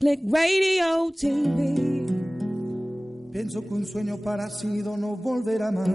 Click Radio TV. Pienso que un sueño parecido no volverá más.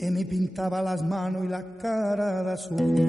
Y me pintaba las manos y la cara de azul.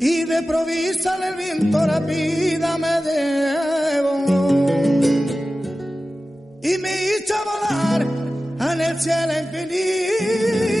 Y de provisa el viento la vida me debo. Y me hizo volar en el cielo infinito.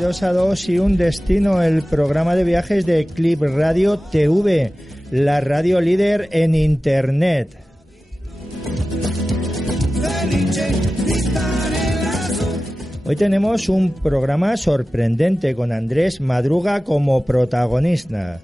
A Dos y un Destino, el programa de viajes de Clip Radio TV, la radio líder en Internet. Hoy tenemos un programa sorprendente con Andrés Madruga como protagonista.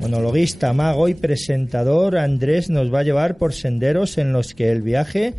Monologuista, mago y presentador, Andrés nos va a llevar por senderos en los que el viaje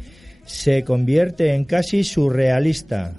se convierte en casi surrealista.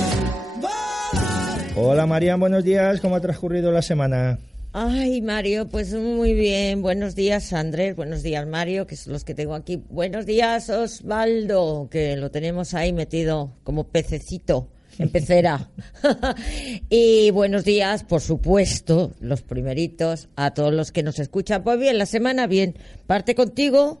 Hola María, buenos días, ¿cómo ha transcurrido la semana? Ay, Mario, pues muy bien. Buenos días, Andrés. Buenos días, Mario, que son los que tengo aquí. Buenos días, Osvaldo, que lo tenemos ahí metido como pececito en pecera. y buenos días, por supuesto, los primeritos, a todos los que nos escuchan. Pues bien, la semana bien. Parte contigo.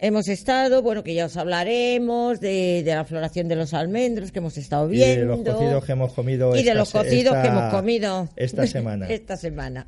Hemos estado, bueno, que ya os hablaremos de, de la floración de los almendros que hemos estado Y viendo. de los cocidos que hemos comido Y de los cocidos que hemos comido. esta semana. esta semana.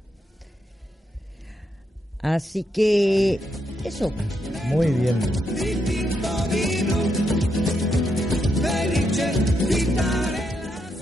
Así que eso. Muy bien.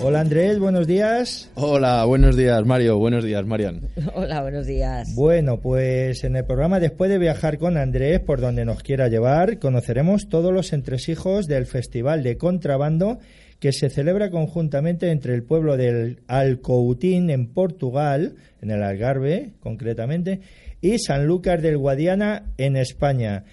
Hola Andrés, buenos días. Hola, buenos días Mario, buenos días Marian. Hola, buenos días. Bueno, pues en el programa después de viajar con Andrés por donde nos quiera llevar, conoceremos todos los entresijos del Festival de Contrabando que se celebra conjuntamente entre el pueblo del Alcoutín en Portugal, en el Algarve concretamente, y Sanlúcar del Guadiana en España.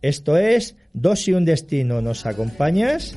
Esto es Dos y un Destino. ¿Nos acompañas?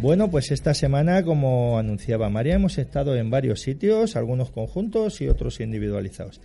Bueno, pues esta semana, como anunciaba María, hemos estado en varios sitios, algunos conjuntos y otros individualizados.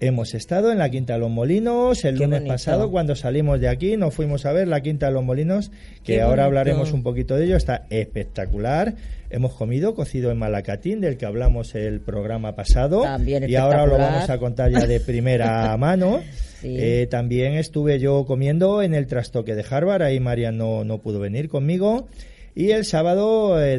Hemos estado en la Quinta de los Molinos el Qué lunes bonito. pasado, cuando salimos de aquí, nos fuimos a ver la Quinta de los Molinos, que Qué ahora bonito. hablaremos un poquito de ello, está espectacular. Hemos comido cocido en Malacatín, del que hablamos el programa pasado, También y ahora lo vamos a contar ya de primera mano. Sí. Eh, también estuve yo comiendo en el trastoque de Harvard, ahí María no, no pudo venir conmigo. Y el sábado eh,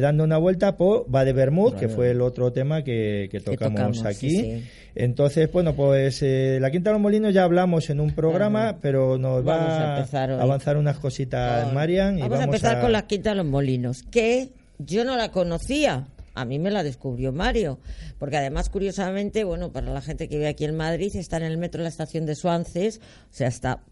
dando una vuelta por Bade Bermud, que fue el otro tema que, que tocamos, tocamos, aquí. sí, sí. Entonces, bueno, pues eh, la Quinta de los Molinos ya hablamos en un programa, pero nos Vamos va a empezar hoy. avanzar unas cositas Marian. Y vamos, vamos a empezar a- con la Quinta de los Molinos, que yo no la conocía. A mí me la descubrió Mario, porque además, curiosamente, bueno, para la gente que vive aquí en Madrid, está en el metro en la estación de Suances, o sea, está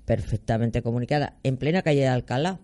perfectamente comunicada, en plena calle de Alcalá,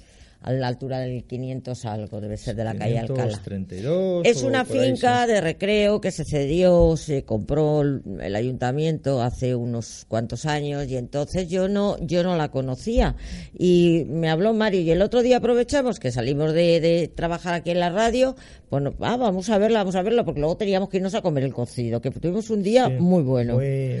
a la altura del 500 algo, debe ser de la calle Alcalá. 532 Es una ahí, finca sí. de recreo que se cedió, se compró el ayuntamiento hace unos cuantos años y entonces yo no yo no la conocía y me habló Mario y el otro día aprovechamos que salimos de, de trabajar aquí en la radio, bueno, ah, vamos a verla, vamos a verla porque luego teníamos que irnos a comer el cocido, que tuvimos un día Sí, muy bueno Muy,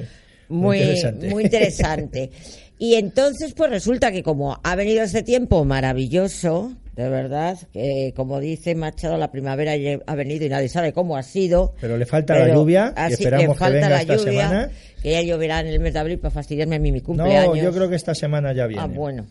muy, interesante. muy interesante. Y entonces, pues resulta que como ha venido este tiempo maravilloso, de verdad, que como dice Machado, la primavera ha venido y nadie sabe cómo ha sido. Pero le falta la lluvia, así- esperamos le que falta venga la esta lluvia, semana. Que ya lloverá en el mes de abril para fastidiarme a mí mi cumpleaños. No, yo creo que esta semana ya viene. Ah, bueno.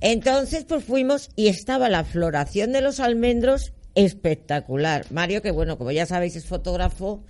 Entonces, pues fuimos y estaba la floración de los almendros espectacular. Mario, que bueno, como ya sabéis, es fotógrafo.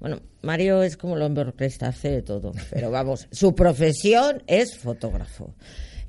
Bueno, Mario es como lo Cresta, hace de todo. Pero vamos, su profesión es fotógrafo.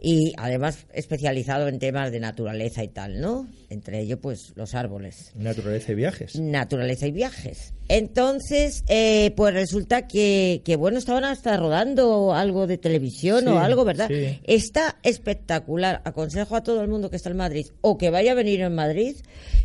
y además especializado en temas de naturaleza y tal, ¿no? Entre ellos, pues los árboles. Naturaleza y viajes. Naturaleza y viajes. Entonces, eh, pues resulta que, que, bueno, estaban hasta rodando algo de televisión Sí, o algo, ¿verdad? sí. Está espectacular. Aconsejo a todo el mundo que está en Madrid o que vaya a venir en Madrid,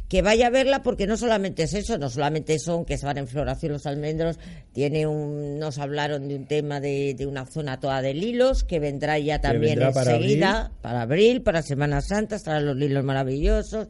que vaya a verla porque no solamente es eso, no solamente son que se van en floración los almendros, tiene un, nos hablaron de un tema de, de una zona toda de lilos que vendrá ya también vendrá para enseguida, para abril, para Semana Santa, estarán los lilos maravillosos,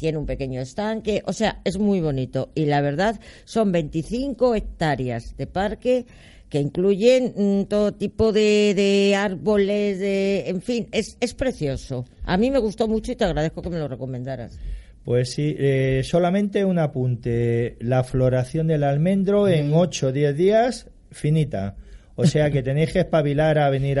tiene un pequeño estanque, o sea, es muy bonito. Y la verdad, son 25 hectáreas de parque que incluyen mm, todo tipo de, de árboles, de, en fin, es, es precioso. A mí me gustó mucho y te agradezco que me lo recomendaras. Pues sí, eh, solamente un apunte. La floración del almendro en 8 o 10 días, finita. O sea que tenéis que espabilar a venir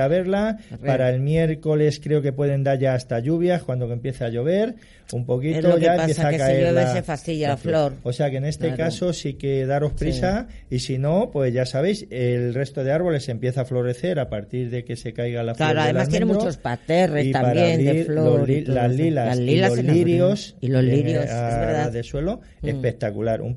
a verla. Para el miércoles creo que pueden dar ya hasta lluvias cuando empiece a llover. Un poquito Es lo que ya pasa, empieza a que si caer. llueve la- se fastidia la flor. O sea que en este Claro. caso sí que daros prisa. Y si no, pues ya sabéis, el resto de árboles empieza a florecer a partir de que se caiga la flor. Claro, además tiene muchos paterres Y para también de flor. li- las lilas, Las y lilas los en lirios. Y los en- lirios, es a- verdad. de suelo, Mm. espectacular. Un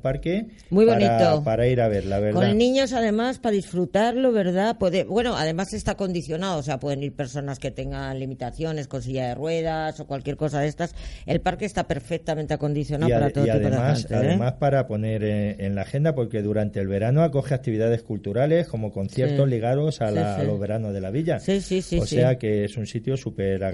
parque Muy bonito. Para, ir a ver, la verdad. Con niños, además, para disfrutarlo, ¿verdad? Puede, bueno, además está acondicionado, o sea, pueden ir personas que tengan limitaciones con silla de ruedas o cualquier cosa de estas. El parque está perfectamente acondicionado para todo y tipo además, de. ¿eh? además para poner eh, en la agenda, porque durante el verano acoge actividades culturales como conciertos Sí. ligados a, la- sí. a los veranos de la villa. Sí, sí, sí, O sea que es un sitio súper Pues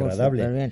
agradable.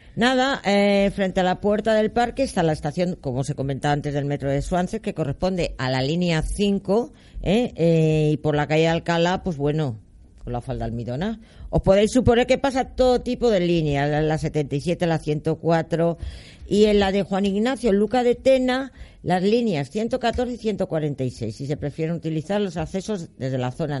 Nada, eh, frente a la puerta del parque está la estación, como se comentaba antes, del metro de Swansea, que corresponde a la línea 5, ¿eh? Eh, y por la calle de Alcalá, pues bueno, con la falda almidona. Os podéis suponer que pasa todo tipo de líneas, la, la 77, la 104, y en la de Juan Ignacio Luca de Tena, las líneas 114 y 146, si se prefieren utilizar los accesos desde la zona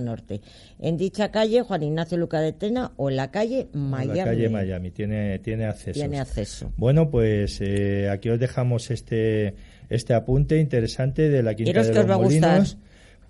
norte. En dicha calle, Juan Ignacio Luca de Tena, o en la calle Miami. La calle Miami tiene, tiene acceso. Tiene acceso. Bueno, pues eh, aquí os dejamos este, este apunte interesante de la Quinta de que os va a gustar.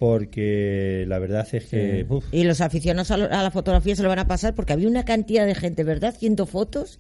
Porque la verdad es que... uf, Y los aficionados a, lo- a la fotografía se lo van a pasar porque había una cantidad de gente, ¿verdad? Haciendo fotos,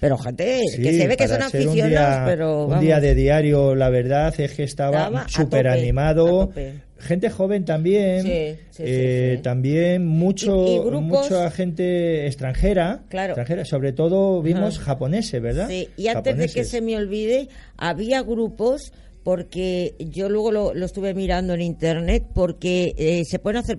pero gente sí, que se ve que son aficionados, día- pero un día de diario, la verdad es que estaba súper a animado. tope. Gente joven también, Sí, sí, sí, eh, sí. también mucho, Y- y grupos- mucha gente extranjera, Claro. extranjera, sobre todo vimos Ajá. japoneses, ¿verdad? Sí, y antes de que se me olvide, había grupos porque yo luego lo, lo estuve mirando en internet porque eh, se pueden hacer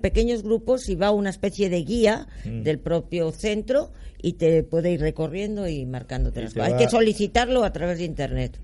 pequeños grupos y va una especie de guía Mm. del propio centro y te puede ir recorriendo y marcándote Y las cosas. Hay que solicitarlo a través de internet.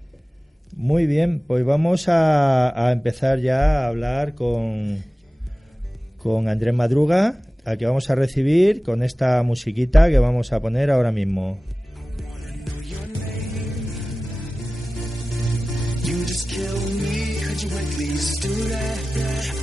Muy bien, pues vamos a, a empezar ya a hablar con, con Andrés Madruga, al que vamos a recibir con esta musiquita que vamos a poner ahora mismo. Just kill me, could you at least do that?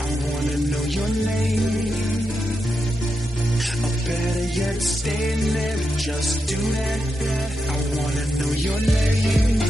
I wanna know your name. Or better yet, stay in there, just do that. I wanna know your name.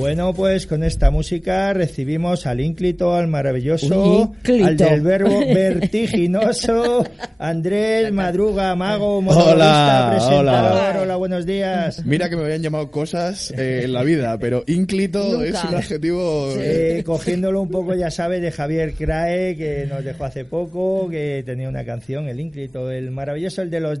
Bueno, pues con esta música recibimos al ínclito, al maravilloso, al del verbo vertiginoso, Andrés Madruga, mago, Hola, presentador. hola. Hola, buenos días. Mira que me habían llamado cosas eh, en la vida, pero ínclito Nunca. es un adjetivo. Eh, cogiéndolo un poco, ya sabes, de Javier Crae, que nos dejó hace poco, que tenía una canción, el ínclito, el maravilloso, el de los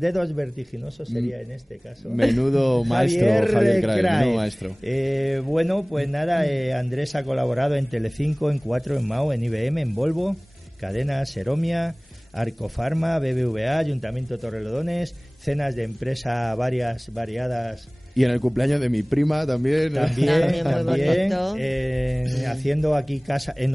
dedos vertiginosos sería en este caso. Menudo maestro, Javier Crae, Crae. menudo maestro. Eh, bueno, pues nada, eh, Andrés ha colaborado en Telecinco, en Cuatro, en Mao, en IBM, en Volvo, Cadena, Seromia, Arcofarma, BBVA, Ayuntamiento de Torrelodones, cenas de empresa varias, variadas Y en el cumpleaños de mi prima también. también, eh, haciendo aquí casa en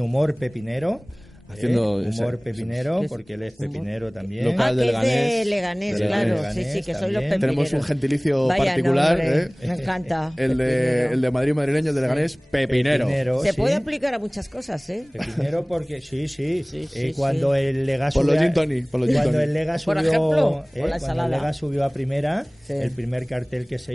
humor pepinero. Haciendo ¿eh? ese- humor pepinero, ¿Qué es? porque él es Humor. pepinero también. Local. Ah, de que es de Leganés. Leganés, De claro. Leganés sí, sí, que soy los pepineros. Tenemos un gentilicio Vaya particular, nombre, ¿eh? Me encanta. El de, Pepinero. el de Madrid madrileño, el de Leganés, Pepinero. Pepinero, Se sí. puede aplicar a muchas cosas, ¿eh? Pepinero porque sí, sí. Sí, sí, Eh, cuando sí. el Lega Por subió los a- gin tonic, por los gin cuando el Lega Por subió, ejemplo, eh, cuando el. Lega subió a primera, el primer cartel que se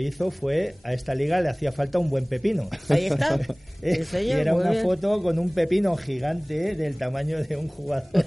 hizo fue a esta liga le hacía falta un buen pepino. Ahí está. Eh, y era una foto con un pepino gigante del tamaño de un jugador.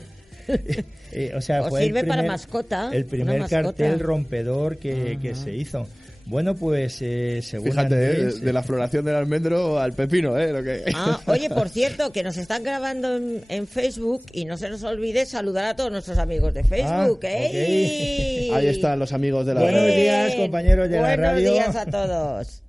Eh, o sea, O fue el sirve para primer- mascota, El primer mascota. cartel rompedor que, que se hizo. Bueno, pues eh, según Fíjate, ¿eh? Andrés, de la floración del almendro al pepino, ¿eh? Lo que... Ah, oye, por cierto, que nos están grabando en, en Facebook y no se nos olvide saludar a todos nuestros amigos de Facebook, Ah, ¿eh? Ahí están los amigos de la Buenos Bien. días, compañeros de la Buenos radio. días a todos.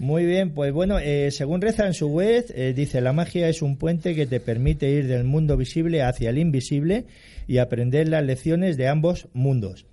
Muy bien, pues bueno, eh, según reza en su web, eh, dice, la magia es un puente que te permite ir del mundo visible hacia el invisible y aprender las lecciones de ambos mundos.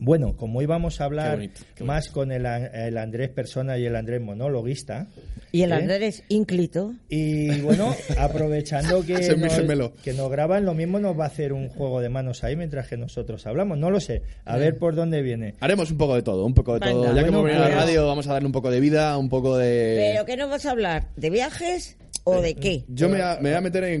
Bueno, como íbamos a hablar bonito, qué más con el, el Andrés persona y el Andrés monologuista, Y el ¿eh? Andrés ínclito. y bueno, aprovechando que nos, que nos graban, lo mismo nos va a hacer un juego de manos ahí mientras que nosotros hablamos. No lo sé, a ver por dónde viene. Haremos un poco de todo, un poco de Venga. todo. Ya que Bueno, hemos venido a la pues- radio, vamos a darle un poco de vida, un poco de... ¿Pero qué nos vas a hablar? ¿De viajes o de qué? Yo me, me voy a meter en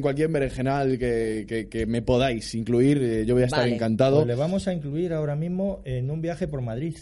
cualquier berenjenal que, que- que me podáis incluir. eh, Yo voy a estar Vale. encantado. Pues le vamos a incluir ahora mismo en un viaje por Madrid.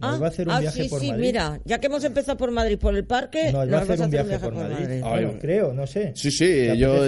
Nos Ah, va a hacer un ah, viaje sí, por sí, Madrid. mira, ya que hemos empezado por Madrid, por el parque, Nos va a hacer un viaje por Madrid. Ay, Bueno, creo, no sé. Sí, sí, ¿Te yo,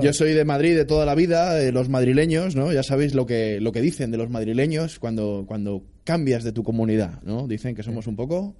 yo soy de Madrid de toda la vida, eh, los madrileños, ¿no? Ya sabéis lo que, lo que dicen de los madrileños cuando, cuando cambias de tu comunidad, ¿no? Dicen que somos un poco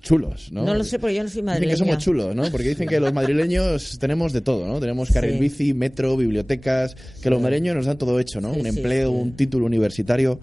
chulos, ¿no? No lo sé, porque yo no soy Dicen madrileña. que somos chulos, ¿no? Porque dicen que los madrileños tenemos de todo, ¿no? Tenemos carril Sí. bici, metro, bibliotecas, que los madrileños nos dan todo hecho, ¿no? Sí, un sí, empleo, sí. un título universitario.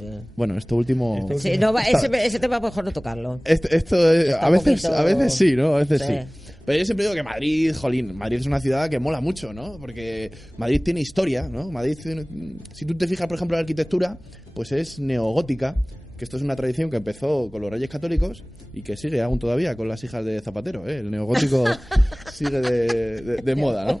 Bueno, esto último... Esto no, ese, ese tema mejor no tocarlo. Esto, esto es- Está a veces, poquito- a veces sí, ¿no? A veces sí. Sí. Pero yo siempre digo que Madrid, jolín, Madrid es una ciudad que mola mucho, ¿no? Porque Madrid tiene historia, ¿no? Madrid, tiene- si tú te fijas, por ejemplo, en la arquitectura, pues es neogótica, que esto es una tradición que empezó con los reyes católicos y que sigue aún todavía con las hijas de Zapatero, ¿eh? El neogótico sigue de, de- de moda, ¿no?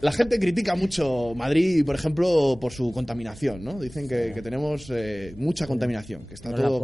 La gente critica mucho Madrid, por ejemplo, por su contaminación, ¿no? Dicen que, que tenemos eh, mucha contaminación, que está todo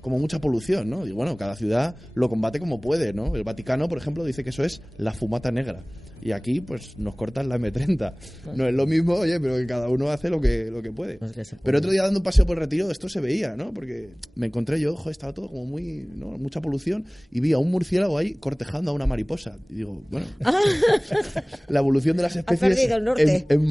como, mucha polución, ¿no? Y bueno, cada ciudad lo combate como puede, ¿no? El Vaticano, por ejemplo, dice que eso es la fumata negra. Y aquí, pues, nos cortan la M30. No es lo mismo, oye, pero que cada uno hace lo que, lo que puede. Pues que. Pero otro día dando un paseo por el retiro, esto se veía, ¿no? Porque me encontré yo, ojo, estaba todo como muy, ¿no? Mucha polución y vi a un murciélago ahí cortejando a una mariposa. Y digo, bueno, la evolución de las perdido el norte. En, en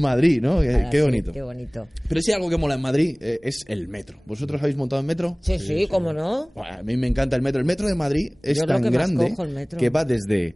Madrid, ¿no? Qué, sí, bonito. Qué bonito. Pero si hay algo que mola en Madrid eh, es el metro. ¿Vosotros habéis montado en metro? Sí, sí, cómo no. A mí me encanta el metro. El metro de Madrid es Yo tan que grande que va desde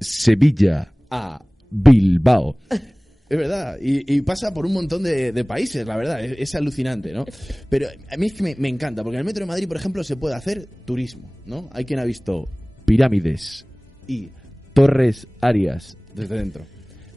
Sevilla a Bilbao. Es verdad, y, y pasa por un montón de, de países, la verdad, es, es alucinante, ¿no? Pero a mí es que me, me encanta, porque en el metro de Madrid, por ejemplo, se puede hacer turismo, ¿no? Hay quien ha visto pirámides y torres arias desde dentro.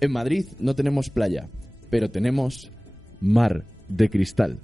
En Madrid no tenemos playa, pero tenemos mar de cristal.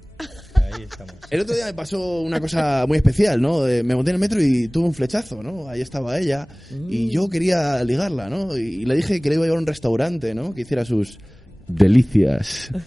Ahí estamos. El otro día me pasó una cosa muy especial, ¿no? Me monté en el metro y tuve un flechazo, ¿no? Ahí estaba ella y yo quería ligarla, ¿no? Y le dije que le iba a llevar a un restaurante, ¿no? Que hiciera sus delicias.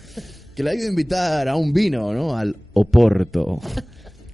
Que la iba a invitar a un vino, ¿no? Al Oporto.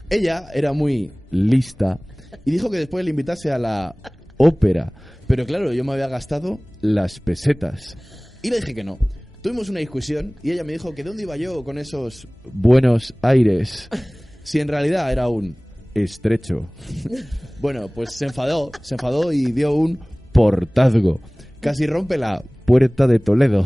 Ella era muy lista y dijo que después le invitase a la ópera. Pero claro, yo me había gastado las pesetas. Y le dije que no. Tuvimos una discusión y ella me dijo que dónde iba yo con esos buenos aires. Si en realidad era un estrecho. Bueno, pues se enfadó, se enfadó y dio un portazgo. Casi rompe la puerta de Toledo.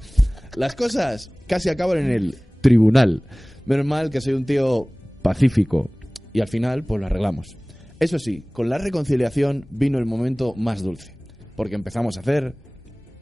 Las cosas casi acaban en el tribunal. Menos mal que soy un tío pacífico. Y al final, pues lo arreglamos. Eso sí, con la reconciliación vino el momento más dulce. Porque empezamos a hacer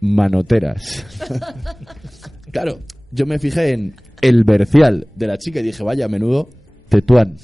manoteras. claro, yo me fijé en el bercial de la chica y dije, vaya, a menudo tetuán.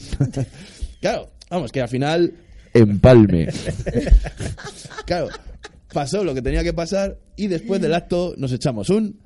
claro, vamos, que al final empalme. claro, pasó lo que tenía que pasar y después del acto nos echamos un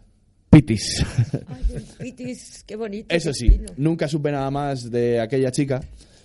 pitis. Ay, pitis, qué bonito. Eso sí, nunca supe nada más de aquella chica,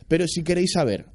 pero si queréis saber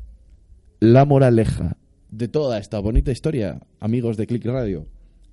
la moraleja de toda esta bonita historia, amigos de Click Radio,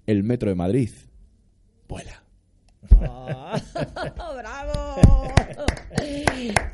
el metro de Madrid vuela. Oh, ¡Bravo!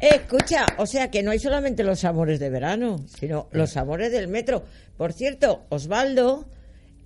Escucha, o sea que no hay solamente los amores de verano, sino los amores del metro. Por cierto, Osvaldo,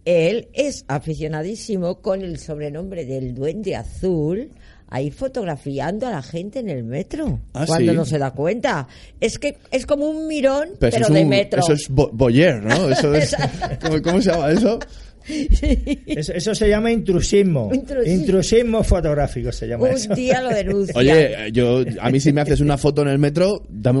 él es aficionadísimo con el sobrenombre del Duende Azul ahí fotografiando a la gente en el metro, Ah, cuando ¿sí? no se da cuenta. Es que es como un mirón, pero, es de un- metro. Eso es bo- boyer, ¿no? Eso es, ¿cómo, cómo se llama eso? Eso, eso se llama intrusismo. Intrusismo. Intrusismo fotográfico se llama eso. Un día lo denuncia. Oye, yo, a mí si me haces una foto en el metro, dame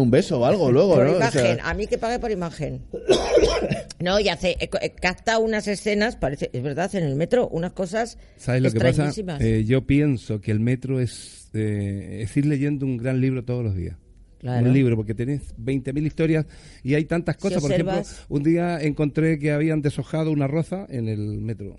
un beso o algo luego, por ¿no? O imagen, sea, a mí que pague por imagen. No, y hace, eh, eh, capta unas escenas, parece, es verdad, en el metro, unas cosas ¿Sabes lo que pasa? Eh, yo pienso que el metro es, eh, es ir leyendo un gran libro todos los días. Claro. Un libro, porque tenés 20.000 historias y hay tantas Si cosas. Por ejemplo, un día encontré que habían deshojado una rosa en el metro.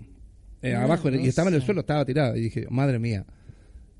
Eh, abajo, y estaba en el suelo, estaba tirada. Y dije, madre mía,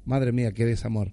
madre mía, qué desamor.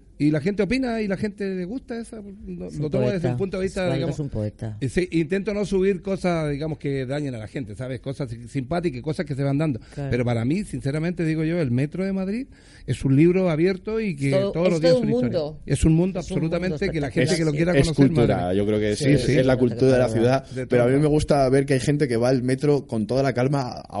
Y la gente opina y la gente le gusta esa. Lo, Es tomo desde un punto de vista, digamos, es un poeta. eh, Sí, intento no subir cosas, digamos, que dañen a la gente, ¿sabes? Cosas simpáticas, cosas que se van dando. Claro. Pero para mí, sinceramente, digo yo, el Metro de Madrid es un libro abierto y que Todo- todos es los días son un mundo. Es un mundo Es un absolutamente mundo que la gente espectacular, que lo quiera es conocer. cultura, madre. yo creo que sí, Sí, es, sí. es la cultura de la ciudad. De Pero a mí me gusta ver que hay gente que va al metro con toda la calma a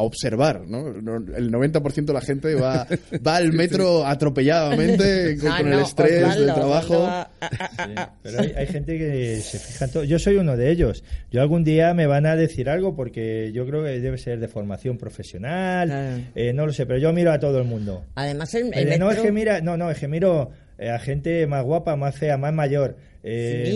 observar, ¿no? No, El 90% de la gente va, va al metro atropelladamente con, Ah, con no, el estrés Osvaldo, del trabajo. Ah, ah, ah, Sí, pero hay, hay gente que se fija en todo. Yo soy uno de ellos. Yo algún día me van a decir algo porque yo creo que debe ser de formación profesional. Claro. eh, no lo sé, pero yo miro a todo el mundo. Además, el, el no es que mira, no, no, es que miro eh, a gente más guapa, más fea, más mayor, eh, Sí,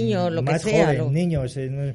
niños, lo que más sea, joven, lo- niños. eh,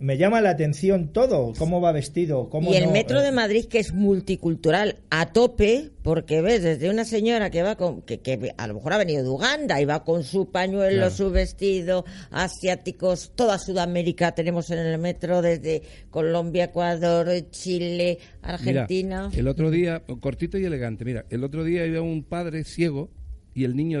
me llama la atención todo, cómo va vestido, cómo Y el no, metro eh, de Madrid, que es multicultural a tope, porque ves, desde una señora que va con, que, que a lo mejor ha venido de Uganda y va con su pañuelo, Claro. su vestido, asiáticos, toda Sudamérica tenemos en el metro, desde Colombia, Ecuador, Chile, Argentina. Mira, el otro día, cortito y elegante, mira, el otro día iba un padre ciego y el niño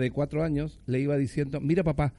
de cuatro años le iba diciendo, mira papá,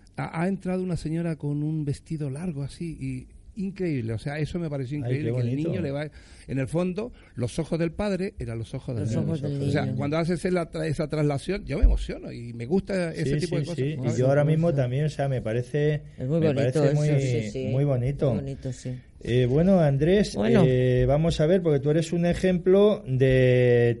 ha, ha entrado una señora con un vestido largo así y increíble, o sea, eso me pareció increíble, que el niño le va, en el fondo, los ojos del padre eran los ojos del Los niño. ojos del O sea, cuando haces esa, tra- esa traslación, yo me emociono y me gusta ese Sí, tipo sí, de cosas. sí. Y ¿sabes? yo ahora mismo también, o sea, me parece, Es muy me bonito parece muy, sí, sí. muy bonito. Muy bonito, sí. Eh, bueno, Andrés, Bueno. eh, vamos a ver, porque tú eres un ejemplo de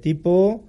tipo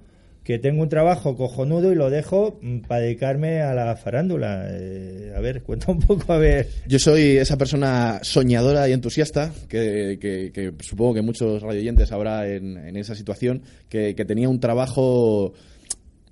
que tengo un trabajo cojonudo y lo dejo para dedicarme a la farándula. Eh, a ver, cuenta un poco, a ver. Yo soy esa persona soñadora y entusiasta que, que- que supongo que muchos radioyentes habrá en, en esa situación, que, que tenía un trabajo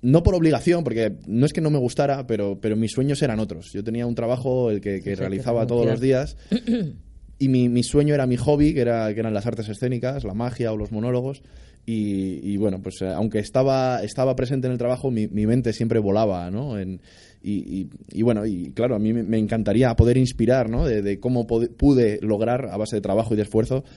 no por obligación, porque no es que no me gustara, pero, pero mis sueños eran otros. Yo tenía un trabajo el que, que Sí, realizaba que todos los días y mi, mi sueño era mi hobby, que, era, que eran las artes escénicas, la magia o los monólogos. Y, y bueno, pues eh, aunque estaba, estaba presente en el trabajo, mi, mi mente siempre volaba, ¿no? En- y, y- y bueno, y claro, a mí me, encantaría poder inspirar, ¿no? De, de cómo pude lograr, a base de trabajo y de esfuerzo,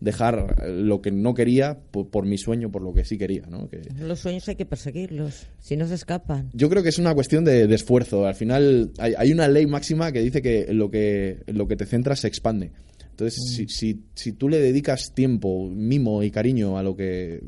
dejar eh, lo que no quería por, por mi sueño, por lo que sí quería, ¿no? Que, Los sueños hay que perseguirlos, si no se escapan. yo creo que es una cuestión de, de esfuerzo. Al final hay, hay una ley máxima que dice que lo que, lo que te centras se expande. Entonces, si, si, si tú le dedicas tiempo, mimo y cariño a lo que,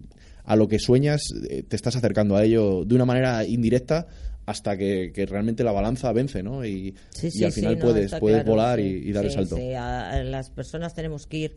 a lo que sueñas, eh, te estás acercando a ello de una manera indirecta hasta que, que realmente la balanza vence, ¿no? Y, Sí, y sí, al final sí, no, puedes, puedes claro, volar y, y dar el salto. sí, a- a las personas tenemos que ir,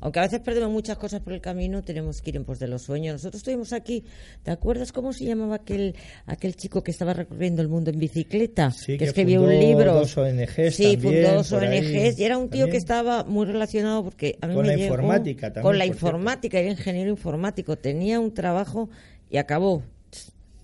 aunque a veces perdemos muchas cosas por el camino, tenemos que ir en pos de los sueños. Nosotros estuvimos aquí, ¿te acuerdas cómo se llamaba aquel aquel chico que estaba recorriendo el mundo en bicicleta? Sí, que, que escribió un libro. dos ONGs Sí, también, fundó dos ahí, ONGs y era un tío también. que estaba muy relacionado porque a mí Con me la llegó- informática también, Con la informática, era ingeniero informático, tenía un trabajo y acabó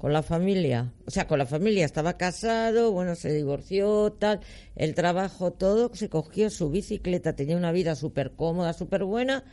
con la familia, o sea, con la familia estaba casado, bueno, se divorció, tal, el trabajo, todo, se cogió su bicicleta, tenía una vida súper cómoda, súper buena,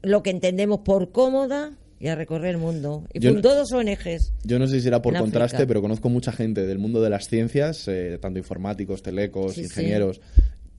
lo que entendemos por cómoda, y a recorrer el mundo. Y Yo fundó dos ONGs. Yo no sé si será por contraste, África. pero conozco mucha gente del mundo de las ciencias, eh, tanto informáticos, telecos, Sí, sí. ingenieros,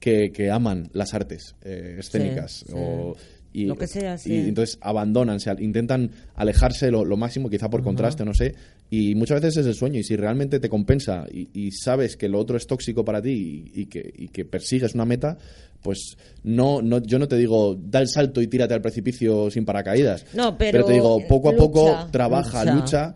que, que aman las artes eh, escénicas. Sí, o- y, Lo que sea, sí. Y entonces abandonan, se intentan alejarse lo, lo máximo, quizá por contraste, no sé. Y muchas veces es el sueño. Y si realmente te compensa y, y sabes que lo otro es tóxico para ti y, y que, y que persigues una meta, pues no, no, yo no te digo da el salto y tírate al precipicio sin paracaídas. No, pero te digo poco a poco trabaja, lucha,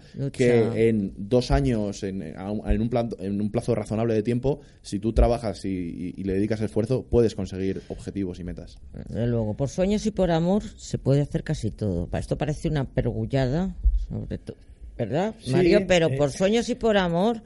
que en dos años, en, un- en un, plan- en un plazo razonable de tiempo, si tú trabajas y, le dedicas esfuerzo, puedes conseguir objetivos y metas. Desde luego, por sueños y por amor se puede hacer casi todo. Esto parece una pergullada, sobre todo, ¿verdad, Sí, Mario? Pero eh. por sueños y por amor,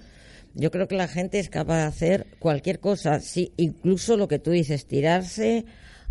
yo creo que la gente es capaz de hacer cualquier cosa, sí, incluso lo que tú dices, tirarse,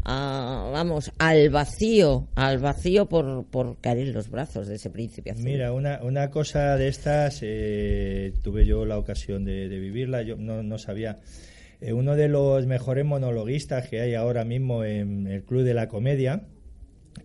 a, vamos, al vacío, al vacío por, por caer en los brazos de ese príncipe azul. Mira, una, una cosa de estas eh, tuve yo la ocasión de, de vivirla, yo no, no sabía. Eh, uno de los mejores monologuistas que hay ahora mismo en el Club de la Comedia,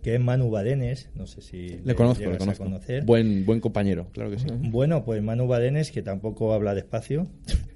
que es Manu Badenes, no sé si Le conozco, llegas le a conozco. conocer. Buen, buen compañero, claro que sí. Bueno, pues Manu Badenes, que tampoco habla despacio,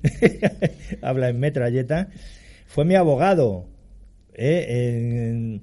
habla en metralleta, fue mi abogado. ¿eh? En-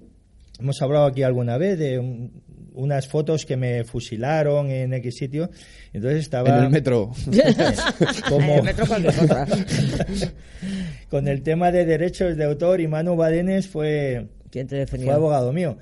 hemos hablado aquí alguna vez de un- unas fotos que me fusilaron en X sitio. Entonces estaba En el metro. como- En el metro con el tema de derechos de autor y Manu Badenes fue, ¿Quién te fue defendió? abogado mío.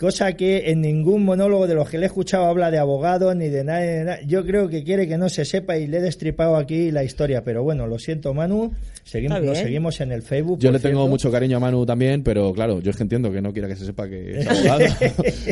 Cosa que en ningún monólogo de los que le he escuchado habla de abogado ni de nada, ni de nada. Yo creo que quiere que no se sepa y le he destripado aquí la historia. Pero bueno, lo siento, Manu. Seguimos, nos seguimos en el Facebook. Yo le tengo mucho cariño a Manu también, pero claro, yo es que entiendo que no quiera que se sepa que es abogado.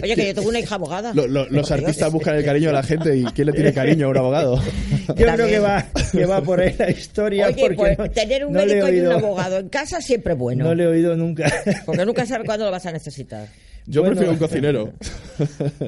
Oye, que yo tengo una hija abogada. Lo- lo- los artistas buscan el cariño de la gente y ¿quién le tiene cariño a un abogado? Yo creo que va, que va por ahí la historia. Oye, porque pues no, tener un no médico y un abogado en casa siempre es bueno. No le he oído nunca. Porque nunca sabe cuándo lo vas a necesitar. Yo Bueno. prefiero un cocinero.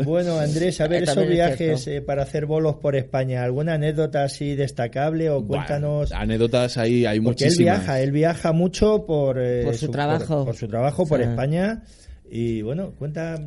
Bueno, Andrés, a ver esos es viajes eh, para hacer bolos por España. ¿Alguna anécdota así destacable o cuéntanos? Bueno, anécdotas ahí hay Porque él muchísimas. viaja, él viaja mucho por, eh, Por su trabajo. por, su trabajo, por. España. Y bueno, cuenta.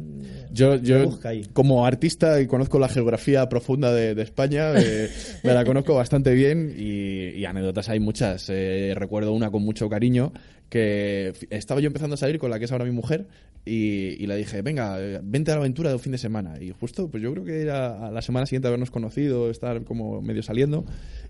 Yo, ¿qué yo busca ahí? como artista y conozco la geografía profunda de, de España, eh, me la conozco bastante bien y, y anécdotas hay muchas. Eh, recuerdo una con mucho cariño que estaba yo empezando a salir con la que es ahora mi mujer y, y le dije, venga, vente a la aventura de un fin de semana. Y justo, pues yo creo que era a la semana siguiente de habernos conocido, estar como medio saliendo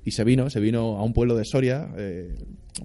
y se vino, se vino a un pueblo de Soria, eh,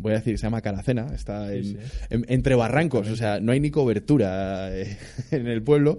voy a decir, se llama Caracena, está en- sí. en- entre barrancos, o sea, no hay ni cobertura eh, en el pueblo.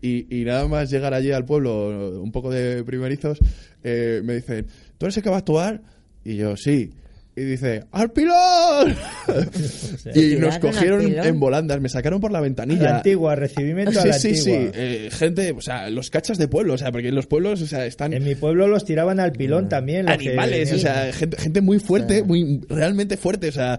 Y, y nada más llegar allí al pueblo, un poco de primerizos, eh, me dicen, ¿tú eres el que va a actuar? Y yo, sí. Y dice, ¡al pilón! y ¿Te nos cogieron en volandas, me sacaron por la A ventanilla. la antigua, recibimiento a Sí, la sí, sí. antigua. Eh, gente, o sea, los cachas de pueblo, o sea, porque en los pueblos, o sea, están En mi pueblo los tiraban al pilón también. los que animales, o sea, gente, gente muy fuerte, muy realmente fuerte, o sea,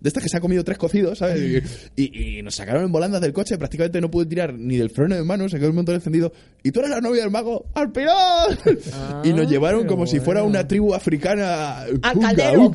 de estas que se ha comido tres cocidos, ¿sabes? Y, y nos sacaron en volandas del coche, prácticamente no pude tirar ni del freno de mano, se quedó el motor encendido. Y tú eres la novia del mago, ¡al pilón! y nos llevaron como si fuera una tribu africana, Al unga, caldero.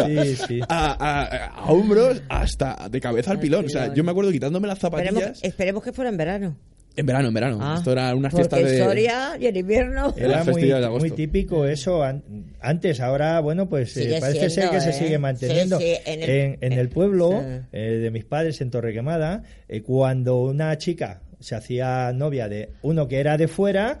Sí, sí. A, a- a hombros hasta de cabeza al pilón. O sea, yo me acuerdo quitándome las Esperemos, zapatillas. esperemos que fuera en verano. En verano, en verano. Ah, Esto era una fiesta en de. Soria y en invierno. Era muy, festividad de agosto. muy típico eso an- antes, ahora bueno pues eh, parece ser que se ¿eh? sigue manteniendo. Sí, sí, en el- en, en el pueblo Sí. eh, de mis padres en Torrequemada, eh, cuando una chica se hacía novia de uno que era de fuera,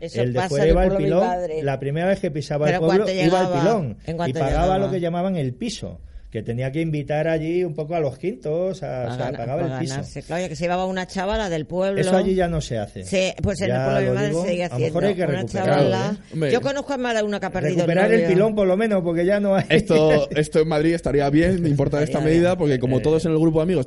Eso el de fuera iba al pilón, la primera vez que pisaba Pero el pueblo ¿cuánto iba al pilón ¿En y pagaba llegaba? lo que llamaban el piso. Que tenía que invitar allí un poco a los quintos, a, o sea, pagaba el piso. ganarse. Claro, que se llevaba una chavala del pueblo. Eso allí ya no se hace. Sí, pues en Ya el pueblo de mi lo madre digo, se sigue a lo haciendo. mejor hay que una recuperarlo, chavala. ¿eh? Yo conozco a más de una que ha perdido Recuperar el novio. pilón por lo menos, porque ya no hay. Esto, esto en Madrid estaría bien importar esta Estaría medida, bien. porque Eh. como todos en el grupo de amigos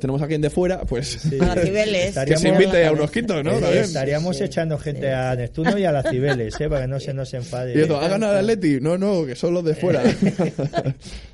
tenemos a alguien de fuera, pues A las Cibeles. que Estaríamos- se invite a unos quintos, ¿no? Eh, estaríamos echando gente a Neptuno y a las Cibeles, ¿eh? para que no se nos enfade. Y eso, ¿ha ganado el Atleti? No, no, que son los de fuera.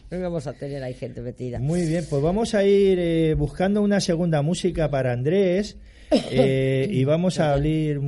No vamos a tener ahí gente metida. Muy bien, pues vamos a ir eh, buscando una segunda música para Andrés eh, y vamos a abrir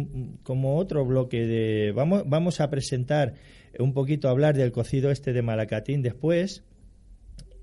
como otro bloque de... Vamos, vamos a presentar un poquito, hablar del cocido este de Malacatín después.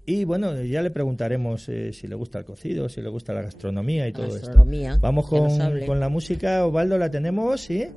Y bueno, ya le preguntaremos eh, si le gusta el cocido, si le gusta la gastronomía y todo esto. gastronomía, Vamos que nos con, con la música. Osvaldo, ¿la tenemos? ¿Sí?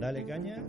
Dale caña.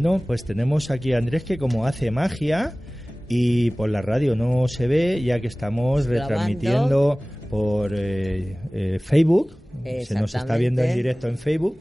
Bueno, pues tenemos aquí a Andrés que como hace magia y por la radio no se ve, ya que estamos Grabando. retransmitiendo por eh, eh, Facebook, se nos está viendo en directo en Facebook.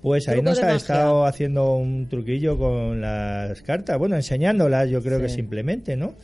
Pues ahí Truco nos ha magia. estado haciendo un truquillo con las cartas, bueno, enseñándolas, yo creo que simplemente, ¿no?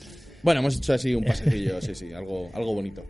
Bueno, hemos hecho así un pasecillo, sí, sí, algo, algo bonito.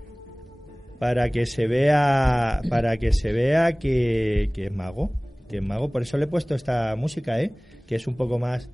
para que se vea para que se vea que, que es mago que es mago por eso le he puesto esta música eh que es un poco más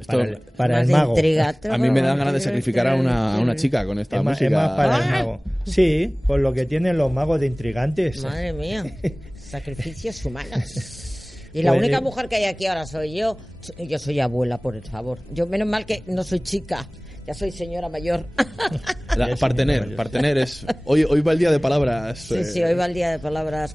Esto- para el, para Más el de mago intriga. A mí me dan ganas de sacrificar a una, a una chica con esta es más, es música. más para el ¡Ah! mago sí por lo que tienen los magos de intrigantes Madre mía, sacrificios humanos. Y la Pues, única eh, mujer que hay aquí ahora soy yo. Yo soy abuela, por el favor. Yo, menos mal que no soy chica. Ya soy señora mayor. La- partener, partener es. Hoy, hoy va el día de palabras. Sí, eh, sí, hoy va el día de palabras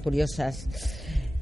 curiosas.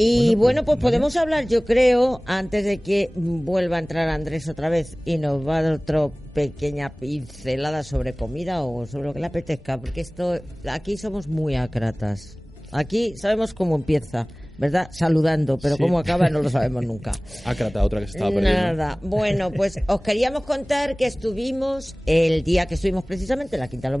Y bueno, pues podemos hablar, yo creo, antes de que vuelva a entrar Andrés otra vez y nos va a dar otra pequeña pincelada sobre comida o sobre lo que le apetezca, porque esto, aquí somos muy acratas. Aquí sabemos cómo empieza, ¿verdad? Saludando, pero Sí. cómo acaba no lo sabemos nunca. Ácrata, otra que se estaba perdiendo. Nada. Bueno, pues os queríamos contar que estuvimos el día que estuvimos precisamente en la Quinta de los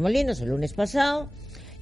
Molinos, el lunes pasado,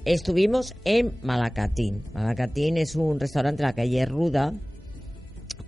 estuvimos en Malacatín. Malacatín es un restaurante en la calle Ruda,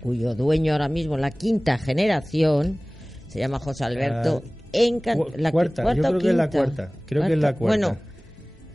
cuyo dueño ahora mismo, la quinta generación, se llama José Alberto. Encan- Cu- la cuarta, yo o creo que es la cuarta, creo que es la cuarta. Bueno,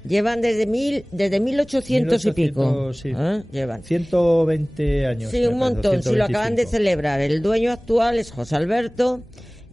llevan desde mil, desde 1800 y pico. 1800, sí. ¿eh? Llevan. 120 años Sí, un montón. Si lo acaban de 125. celebrar. El dueño actual es José Alberto.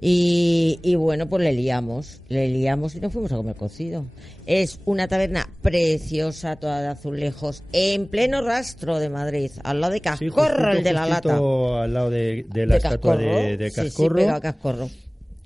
Y, y bueno, pues le liamos. Le liamos y nos fuimos a comer cocido. Es una taberna preciosa, toda de azulejos, en pleno rastro de Madrid, al lado de Cascorro, el de la lata. al lado de, de la de estatua Cascorro. de, de Sí, sí, Cascorro a Cascorro.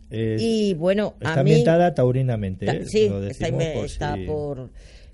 Eh, Y bueno, está a mí... ambientada taurinamente Ta- ¿eh? Sí, Lo está, decimos por está por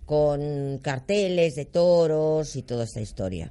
con carteles de toros y toda esta historia.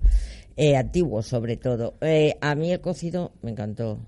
Eh, antiguo, sobre todo. Eh, a mí el cocido me encantó.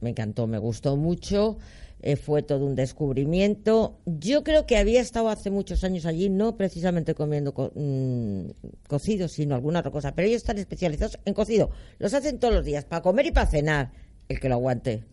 Me encantó, me gustó mucho. eh, fue todo un descubrimiento. Yo creo que había estado hace muchos años allí, no precisamente comiendo co- mm, cocido, sino alguna otra cosa. Pero ellos están especializados en cocido. Los hacen todos los días, para comer y para cenar. El que lo aguante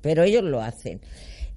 pero ellos lo hacen.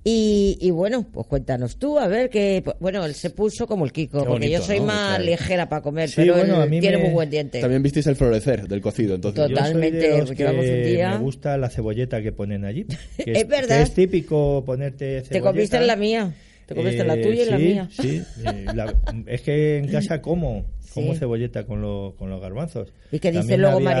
Y, y bueno, pues cuéntanos tú, a ver que. Bueno, él se puso como el Kiko, porque yo soy ¿no? más O sea, ligera para comer, Sí, pero bueno, a él mí tiene me- muy buen diente. También visteis el florecer del cocido, entonces. Total. Yo soy de Totalmente, los llevamos un que día. me gusta la cebolleta que ponen allí. que Es verdad. que es típico ponerte Te cebolleta. comiste en la mía. Te comiste en la Eh, tuya y la mía. Sí, eh, la- es que en casa como, como Sí. cebolleta con, lo- con los garbanzos. ¿Y qué dice luego había- Mari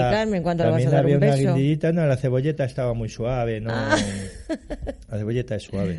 Carmen cuando le vas a dar había un una beso? guindillita, no, la cebolleta estaba muy suave, no, Ah. la cebolleta es suave.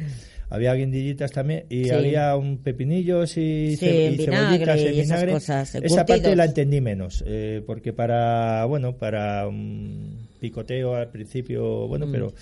Había guindillitas también y Sí. había un pepinillos y, ce- y cebollitas en vinagre. cosas, Esa parte la entendí menos, eh, porque para, bueno, para un picoteo al principio, Mm. bueno, pero...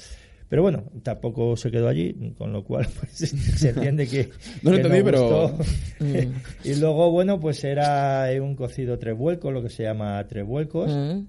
Pero bueno, tampoco se quedó allí, con lo cual pues, se entiende que, No lo entendí, pero-. Mm. y luego, bueno, pues era un cocido tres vuelcos, lo que se llama tres vuelcos. Mm,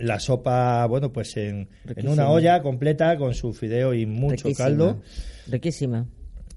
La sopa, bueno, pues en, en una olla completa con su fideo y mucho riquísima, caldo. Riquísima.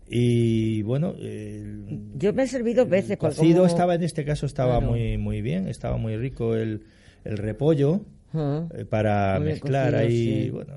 Y bueno, el Yo me he servido veces. porque cocido como- estaba en este caso estaba Claro. muy muy bien, estaba muy rico el, el repollo Mm. eh, para Muy bien mezclar cocido, ahí, sí. bueno,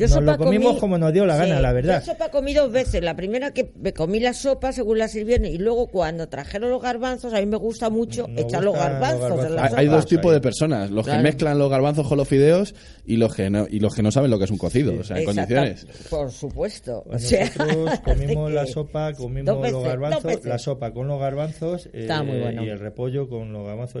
Yo Nos sopa lo comimos comí- como nos dio la gana, Sí, la verdad. Yo sopa comí dos veces. La primera que me comí la sopa según la sirvieron y luego cuando trajeron los garbanzos, a mí me gusta mucho echar los garbanzos, en la garbanzos. Hay, sopa. dos tipos de personas, los Claro. que mezclan los garbanzos con los fideos y los que no, y los que no saben lo que es un cocido, o sea, en Exacto, condiciones. Por supuesto. Pues o sea, nosotros comimos la sopa, comimos dos veces, los dos garbanzos, veces. la sopa con los garbanzos eh, Está muy bueno. y el repollo con los garbanzos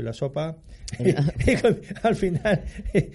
y la sopa. Y con- al final.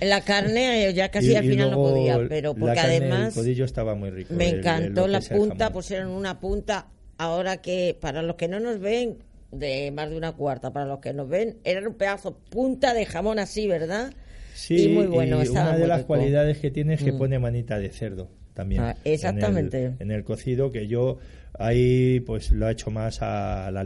La carne eh, ya casi y- al final no podía, pero la carne, además El codillo estaba muy rico. me el- el- encantó que la punta, pusieron una punta. Ahora que para los que no nos ven, de más de una cuarta, para los que nos ven, era un pedazo punta de jamón así, ¿verdad? Sí, y muy bueno, y una de las rico. cualidades que tiene es que Mm. pone manita de cerdo. También. Ah, exactamente. En el, en el cocido que yo ahí pues lo he hecho más a las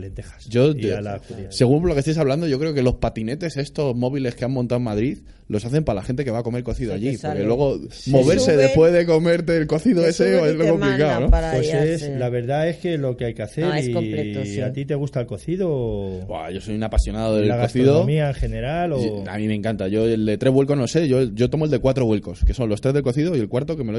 lentejas. Yo, y a la según lo que estáis hablando, yo creo que los patinetes estos móviles que han montado en Madrid los hacen para la gente que va a comer cocido Sí, allí. sale. Porque luego moverse Suben- después de comerte el cocido ese es lo complicado, Pues es, sí. la verdad es que lo que hay que hacer Ah, es y completo, sí. a ti te gusta el cocido o Buah, yo soy un apasionado del la cocido. gastronomía en general o A mí me encanta. Yo el de tres vuelcos no sé. Yo, yo tomo el de cuatro vuelcos, que son los tres del cocido y el cuarto que me lo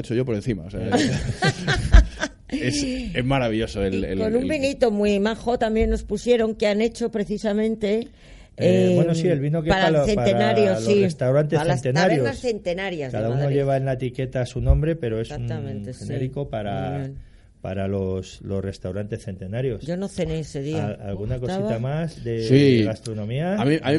echo yo por encima. O sea, es, es maravilloso. El, el- Con un el- vinito muy majo también nos pusieron que han hecho precisamente. Eh, eh, bueno, sí, el vino que para para el lo- para centenario, los sí. restaurantes para las centenarios. tabernas centenarias. cada uno lleva en la etiqueta su nombre, pero es un sí. genérico Muy para bien. Para los, los restaurantes centenarios. Yo no cené ese día. ¿Al- ¿Alguna Estaba- cosita más de, Sí. de gastronomía? A mí, a mí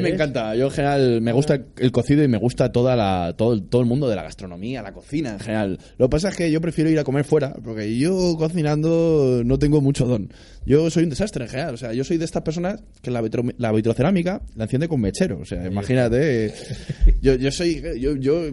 me encanta. Yo en general me gusta el cocido y me gusta toda la, todo, todo el mundo de la gastronomía, la cocina en general. Lo que pasa es que yo prefiero ir a comer fuera, porque yo cocinando no tengo mucho don. Yo soy un desastre en general. O sea, yo soy de estas personas que la, vitro, la vitrocerámica la enciende con mechero. O sea, imagínate. Yo, yo soy. Yo, yo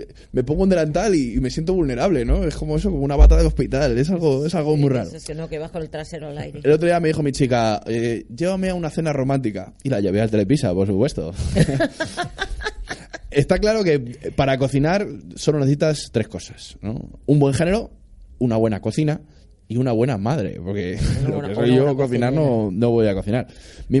me pongo un delantal y, y me siento vulnerable, ¿no? Es como eso, como una bata de hospital. Es algo, es algo muy raro. Es que no, que bajo el trasero al aire. El otro día me dijo mi chica, eh, llévame a una cena romántica. Y la llevé al Telepisa, por supuesto. Está claro que para cocinar solo necesitas tres cosas, ¿no? Un buen género, una buena cocina y una buena madre. Porque lo buena- que soy una yo cocinar no, no voy a cocinar. Mi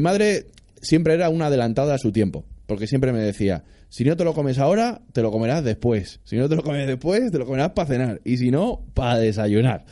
madre siempre era una adelantada a su tiempo. Porque siempre me decía, si no te lo comes ahora, te lo comerás después. Si no te lo comes después, te lo comerás para cenar. Y si no, para desayunar.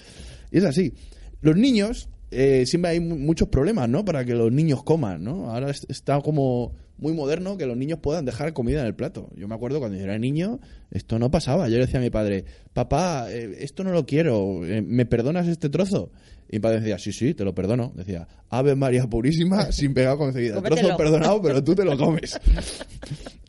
Y es así. Los niños, eh, siempre hay mu- muchos problemas, ¿no? Para que los niños coman, ¿no? Ahora es- está como muy moderno que los niños puedan dejar comida en el plato. Yo me acuerdo cuando yo era niño, esto no pasaba. Yo le decía a mi padre, papá, eh, esto no lo quiero, eh, ¿me perdonas este trozo? Y mi padre decía, sí, sí, te lo perdono. Decía, Ave María Purísima, sin pegado concebida. Trozo perdonado, pero tú te lo comes.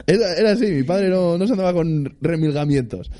Era, era así, mi padre no, no se andaba con remilgamientos.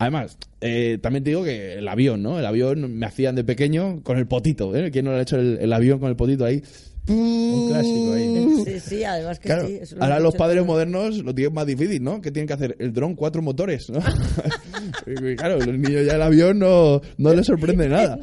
Además, eh, también te digo que el avión, ¿no? El avión me hacían de pequeño con el potito, ¿eh? ¿Quién no le ha hecho el, el avión con el potito ahí? Un clásico ahí. Sí, sí, además que Claro, sí. eso lo ahora los padres modernos lo tienen más difícil, ¿no? ¿Qué tienen que hacer? El dron, cuatro motores, ¿no? Claro, los niños ya el avión no, no les sorprende nada.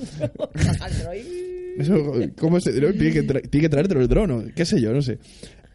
Eso, ¿Cómo se tiene, que tra- tiene que traértelo el dron, ¿no? qué sé yo, no sé.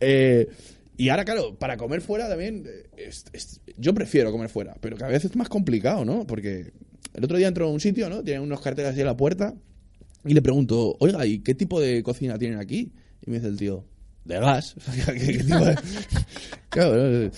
Eh, y ahora, claro, para comer fuera también, eh, yo prefiero comer fuera, pero cada vez es más complicado, ¿no? Porque el otro día entro a un sitio, ¿no? Tienen unos carteles así en la puerta y le pregunto, oiga, ¿y qué tipo de cocina tienen aquí? Y me dice el tío, de gas. ¿Qué, qué tipo de- Claro, ¿no?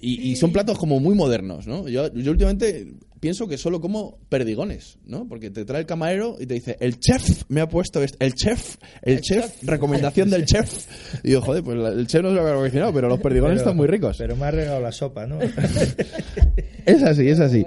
y, y son platos como muy modernos, ¿no? Yo últimamente pienso que solo como perdigones, ¿no? Porque te trae el camarero y te dice, el chef me ha puesto esto, el chef, el, chef, recomendación del chef. Y digo, joder, pues el chef no se lo ha cocinado, pero los perdigones Pero- están muy ricos. Pero me ha regado la sopa, ¿no? Es así, es así.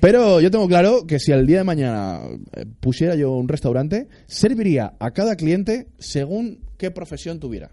Pero yo tengo claro que si al día de mañana eh, pusiera yo un restaurante, serviría a cada cliente según qué profesión tuviera.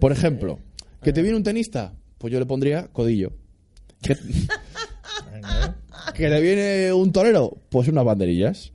Por ejemplo, que te viene un tenista, pues yo le pondría codillo. Que, que te viene un torero, pues unas banderillas.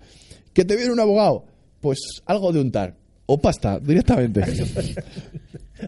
Que te viene un abogado, pues algo de untar. O pasta, directamente.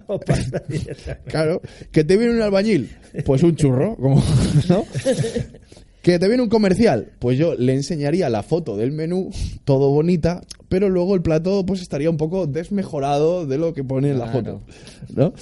O pasta directamente. Claro. Que te viene un albañil, pues un churro, como, ¿no? Que te viene un comercial, pues yo le enseñaría la foto del menú, todo bonita, pero luego el plato pues estaría un poco desmejorado de lo que pone en la foto, ¿no?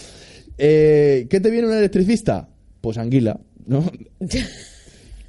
Eh, ¿Qué te viene un electricista? Pues anguila, ¿no?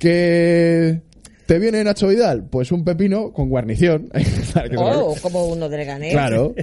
Que te viene Nacho Vidal, pues un pepino con guarnición. Oh, como uno de Leganés. Claro.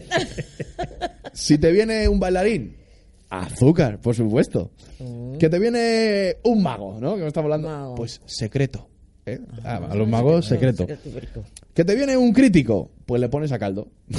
si te viene un bailarín, azúcar, por supuesto. Que te viene un mago, ¿no? Que no estamos hablando. Mago. Pues secreto. ¿eh? Ah, a los magos, secreto. Secreto. Que te viene un crítico, pues le pones a caldo.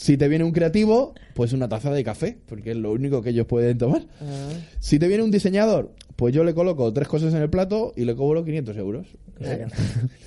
si te viene un creativo, pues una taza de café, porque es lo único que ellos pueden tomar. Ah, Si te viene un diseñador, pues yo le coloco tres cosas en el plato y le cobro 500 euros. claro.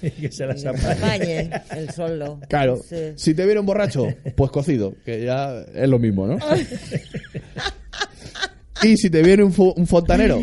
que se las apañe. apañe el solo. Claro. Sí. Si te viene un borracho, pues cocido, que ya es lo mismo, ¿no? y si te viene un, fo- un fontanero,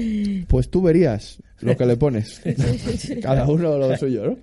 pues tú verías lo que le pones. Cada uno lo suyo, ¿no?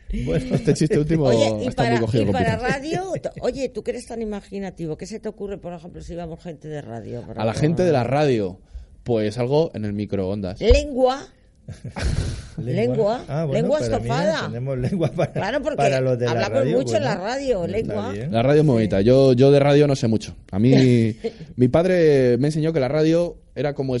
Bueno, este chiste último Oye, y está para, muy cogido y para radio, oye, tú que eres tan imaginativo, ¿qué se te ocurre, por ejemplo, si vamos gente de radio? para A la gente de la radio, pues algo en el microondas. Lengua, Lengua. Ah, Lengua mí, estofada. tenemos lengua para, Claro, porque para los de la hablamos radio, mucho en la radio, lengua. La radio es muy bonita. Yo, yo de radio no sé mucho. A mí, mi padre me enseñó que la radio era como el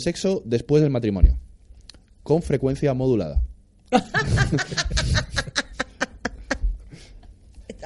sexo después del matrimonio, con frecuencia modulada.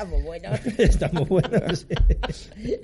Estamos buenos. Estamos buenos.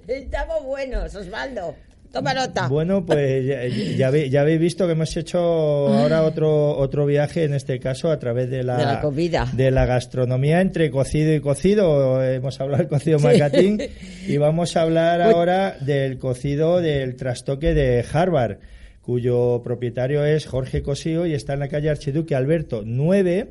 Estamos buenos, Osvaldo. Toma nota. Bueno, pues ya, ya habe- ya habéis visto que hemos hecho ahora otro otro viaje, en este caso a través de la, De la comida. de la gastronomía entre cocido y cocido. Hemos hablado del cocido macatín y vamos a hablar ahora del cocido del trastoque de Harvard, cuyo propietario es Jorge Cosío y está en la calle Archiduque Alberto 9.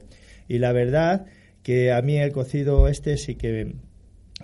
Y la verdad que a mí el cocido este sí que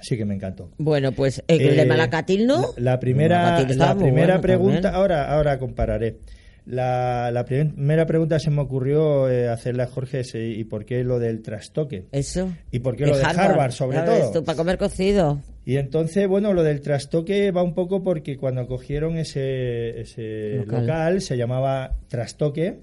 sí que me encantó. Bueno, pues el de Eh, Malacatil, ¿no? La, la primera, la primera bueno pregunta, también. ahora, ahora compararé. La, la primera pregunta se me ocurrió eh, hacerle a Jorge ¿y por qué lo del trastoque? Eso. ¿Y por qué lo de Harvard, sobre ves todo? tú, para comer cocido. Y entonces, bueno, lo del trastoque va un poco porque cuando cogieron ese, ese Local. local. se llamaba Trastoque,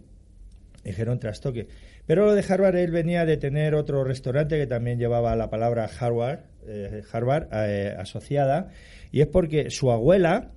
dijeron Trastoque. Pero lo de Harvard, él venía de tener otro restaurante que también llevaba la palabra Harvard, eh, Harvard eh, asociada, y es porque su abuela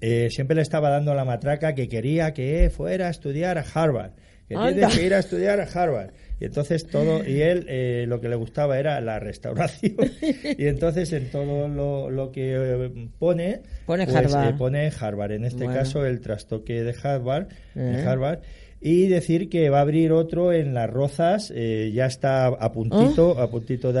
eh, siempre le estaba dando la matraca que quería que fuera a estudiar a Harvard, que Anda. tienes que ir a estudiar a Harvard. Y entonces todo, y él eh, lo que le gustaba era la restauración. y entonces en todo lo, lo que eh, pone, Pone pues, Harvard. eh, pone Harvard. En este Bueno. caso el trastoque de Harvard, de Eh. Harvard. Y decir que va a abrir otro en Las Rozas, eh, ya está a puntito, a puntito de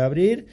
abrir.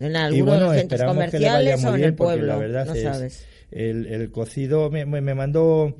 En Y alguno bueno, de los centros esperamos que le vaya comerciales muy o en bien el pueblo. la verdad no es sabes. el, el cocido me, me me mandó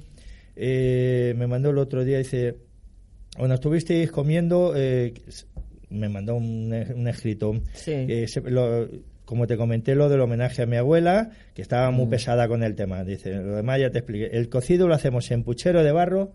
eh, me mandó el otro día dice bueno estuvisteis comiendo eh, me mandó un, un escrito Sí. Eh, se- lo- como te comenté lo del homenaje a mi abuela que estaba muy Mm. pesada con el tema dice lo demás ya te expliqué el cocido lo hacemos en puchero de barro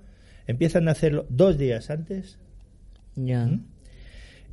empiezan a hacerlo dos días antes Ya. ¿Mm?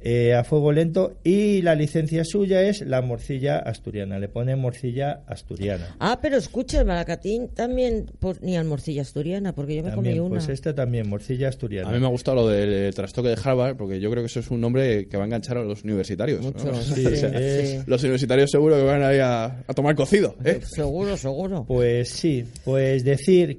eh, a fuego lento y la licencia suya es la morcilla asturiana. Le pone morcilla asturiana. Ah, pero escucha, el malacatín también ponía morcilla asturiana, porque yo me También, comí una. pues esta también, morcilla asturiana. A mí me ha gustado lo del trastoque de Harvard, porque yo creo que eso es un nombre que va a enganchar a los universitarios. Sí, sí, o sea, sí. es- Los universitarios seguro que van ahí a, a tomar cocido. ¿eh? Seguro, seguro. Pues sí, pues decir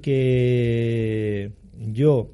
que yo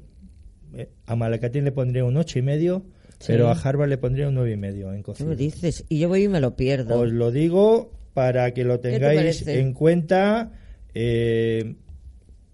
eh, a Malacatín le pondría un ocho y medio, Sí. pero a Harvard le pondría un nueve y medio en ¿Qué cocina. me dices? Y yo voy y me lo pierdo. Os lo digo para que lo te tengáis en cuenta. eh,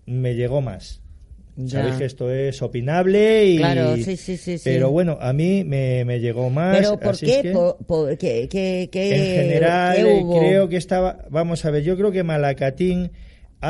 me llegó más. Ya. Sabéis que esto es opinable y Claro, sí, sí, sí, sí. pero bueno, a mí me, me llegó más. ¿Pero por así es qué? que- Por- por- ¿qué, qué, qué- en general qué hubo? creo que estaba vamos a ver yo creo que Malacatín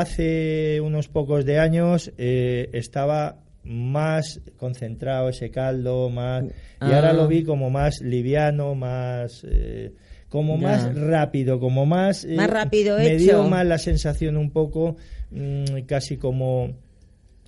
hace unos pocos de años eh, estaba más concentrado ese caldo más y Ah. ahora lo vi como más liviano más eh, como Ya. más rápido como más eh, Más rápido me hecho. dio más la sensación un poco mm, casi como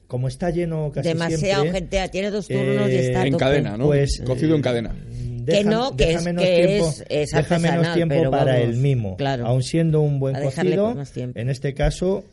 como está lleno casi Demasiado siempre, gente, tiene dos turnos y eh, está a En cadena, ¿no? Pues, Cocido en cadena. Que no, que es- menos que tiempo, es- es deja menos tiempo pero para vamos, el mimo. claro. Aun siendo un buen cocido, en este caso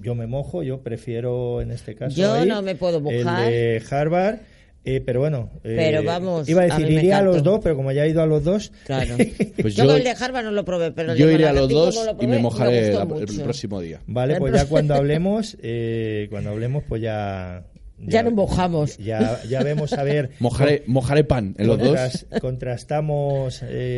yo me mojo, yo prefiero en este caso Yo ahí no me puedo mojar. El de Harvard, eh, pero bueno, eh, Pero vamos, iba a a decir me iría a los dos, pero como ya he ido a los dos, Claro. Pues yo, yo- con el de Harvard no lo probé, pero el Yo iré a los dos y me mojaré la- el próximo día. vale, pues ya cuando hablemos, eh, cuando hablemos pues ya Ya nos mojamos. Ya, ya vemos a ver Mojaré, mojaré pan en los dos. Contras- contrastamos eh,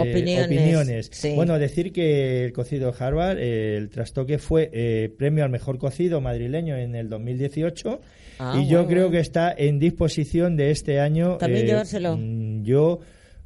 Opiniones, opiniones. sí. Bueno, decir que el cocido Harvard, eh, el trastoque fue eh, premio al mejor cocido madrileño en el 2018 Ah, y yo creo bueno. que está en disposición de este año. También eh, llevárselo. mm, Yo,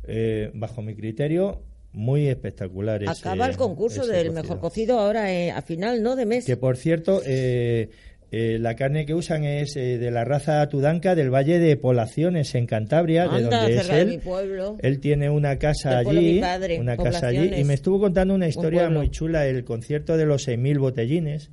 eh, bajo mi criterio, muy espectacular. ese- Acaba el concurso del mejor cocido ahora eh, a final, ¿no? De mes. que por cierto, eh, eh, la carne que usan es eh, de la raza tudanca del Valle de Polaciones, en Cantabria, de donde es él. mi pueblo. Él tiene una casa allí, padre, una casa allí, y me estuvo contando una historia muy chula, el concierto de los 6.000 botellines,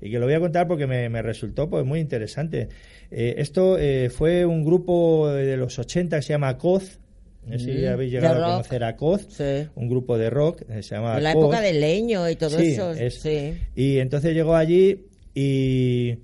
y que lo voy a contar porque me, me resultó pues muy interesante. Eh, esto eh, fue un grupo de los 80 que se llama Coz, no sé si Mm, habéis llegado a conocer a Coz, Sí. un grupo de rock, se llama la Coz. época del leño y todo Sí, eso. es- Sí. Y entonces llegó allí y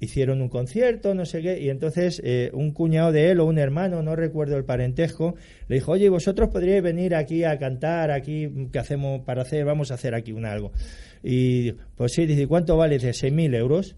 hicieron un concierto, no sé qué, y entonces eh, un cuñado de él o un hermano, no recuerdo el parentesco, le dijo, oye, vosotros podríais venir aquí a cantar, aquí, ¿qué hacemos para hacer? Vamos a hacer aquí un algo. Y pues sí, dice, ¿cuánto vale? Dice, 6.000 euros.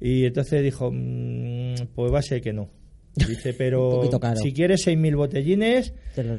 Y entonces dijo, "Mm, pues va a ser que no. Dice, pero si quieres 6.000 botellines,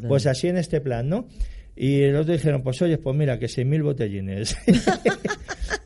pues así en este plan, ¿no? Y los otros dijeron, pues oye, pues mira, que 6.000 botellines.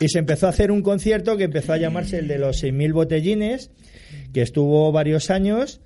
y se empezó a hacer un concierto que empezó a llamarse el de los 6.000 botellines, que estuvo varios años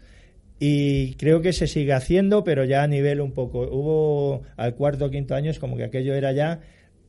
y creo que se sigue haciendo, pero ya a nivel un poco. Hubo al cuarto o quinto año, es como que aquello era ya.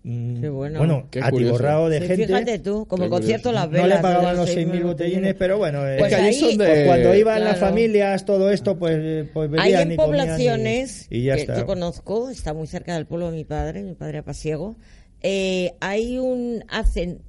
mm, Qué bueno. Qué atiborrado de Sí, gente. Fíjate tú, como Qué concierto Las no Velas. le de pagaban los 6.000 6.000 botellines, pero bueno, eh, Pues que allí ahí- son de- pues cuando iban las familias, todo esto, pues, eh, pues Hay en y comían y- poblaciones y, ya que está. yo conozco, está muy cerca del pueblo de mi padre, mi padre apasiego. Eh, hay un hacen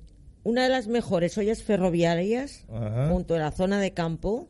una de las mejores ollas ferroviarias Ajá. junto a la zona de campo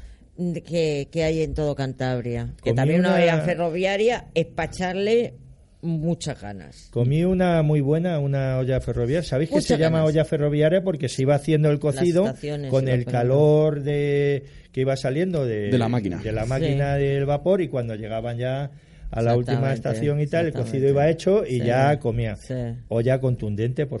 que, que hay en todo Cantabria. Que Comí también una una- olla ferroviaria es para echarle muchas ganas. Comí una muy buena, una olla ferroviaria. ¿Sabéis que se llama olla ferroviaria? Porque se iba haciendo el cocido con el calor de que iba saliendo de, De la máquina. de la Sí. máquina del vapor y cuando llegaban ya a la última estación y tal, el cocido iba hecho y Sí, ya comía. sí. Olla contundente, por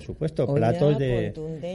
supuesto. Olla platos de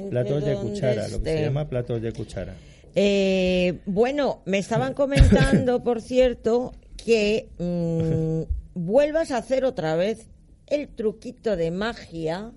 platos de cuchara, lo que se llama platos de cuchara. Eh, bueno, me estaban comentando, por cierto, que mm, vuelvas a hacer otra vez el truquito de magia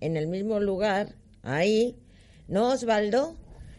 en el mismo lugar, ahí, ¿no, Osvaldo?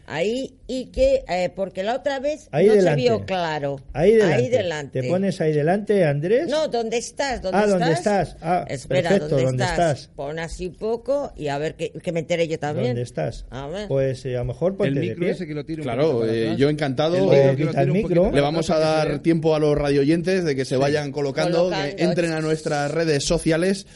Ahí, y que, eh, porque la otra vez Ahí no delante. se vio claro. Ahí delante. delante. Te pones ahí delante, Andrés. No, ¿dónde estás? ¿Dónde Ah, estás? ¿dónde estás? Ah, Espera, perfecto, ¿dónde, ¿dónde estás? estás? Pon así poco y a ver que, que me entere yo también. ¿Dónde estás? A ver. Pues eh, a lo mejor ponte el de micro pie. ese que lo tire un Claro, eh, yo encantado. El micro el micro. Le vamos a dar tiempo a los radioyentes de que se vayan colocando, Colocando. que entren a nuestras redes sociales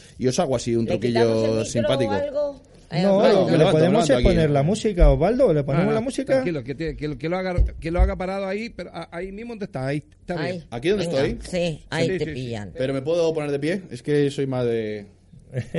y os hago así un ¿Le quitamos el truquillo micro simpático. o algo? Eh, No, que me le podemos poner la música, Osvaldo. ¿Le ponemos Ah, la música? Tranquilo, que, te- que, que lo haga, que lo haga parado ahí, pero ahí mismo donde está, ahí está Ahí. bien. ¿Aquí donde Venga, estoy? Sí, ahí Sí, te sí, sí. pillan. Pero me puedo poner de pie, es que soy más de...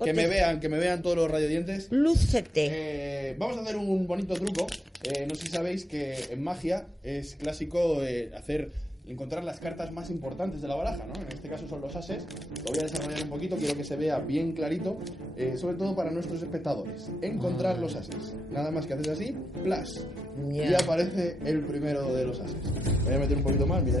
que me vean, que me vean todos los radiodientes. Lúcete. Eh, vamos a hacer un bonito truco. Eh, no sé si sabéis que en magia es clásico eh, hacer encontrar las cartas más importantes de la baraja, ¿no? En este caso son los ases. Lo voy a desarrollar un poquito, quiero que se vea bien clarito, eh, sobre todo para nuestros espectadores. Encontrar los ases. Nada más que haces así, plus. Ya. Y aparece el primero de los ases. Voy a meter un poquito más, mira,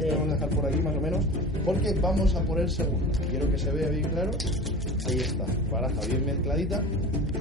Sí. esto vamos a dejar por aquí más o menos, porque vamos a por el segundo. Quiero que se vea bien claro. Ahí está, baraja bien mezcladita.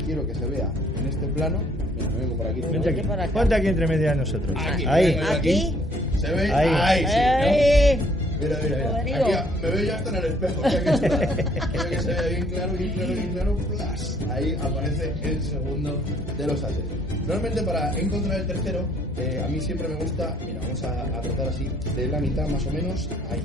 Quiero que se vea en este plano. Mira, me vengo por aquí. Vente aquí. para acá. Ponte aquí entre medio de nosotros. Aquí, Ahí. Aquí. ¿Se ve? Ahí. Ahí, sí. ¿no? Mira, mira, mira. Aquí me veo ya hasta en el espejo. Quiero que se vea bien claro, bien claro, bien claro. Plus. Ahí aparece el segundo de los ases. Normalmente para encontrar el tercero, eh, a mí siempre me gusta, mira, vamos a, a tratar así, de la mitad más o menos, ahí,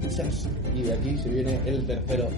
quizás. Y de aquí se viene el tercero.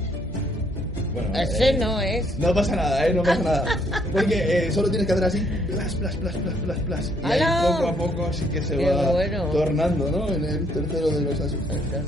Bueno, Ese eh, no es. no pasa nada, ¿eh? No pasa nada. Porque eh, solo tienes que hacer así, plas, plas, plas, plas, plas, plas. Y ahí poco a poco sí que se Qué va bueno. tornando, ¿no? En el tercero de los ases.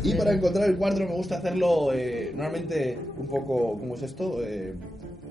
Y para encontrar el cuadro me gusta hacerlo eh, normalmente un poco, ¿cómo es esto? Eh,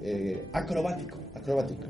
eh, acrobático, acrobático.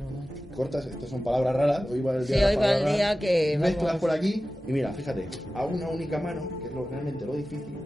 Cortas, estas son palabras raras. Hoy va el día Sí, hoy va el día que Mezclas vamos- por aquí y mira, fíjate, a una única mano, que es lo, realmente lo difícil,